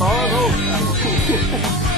Falou!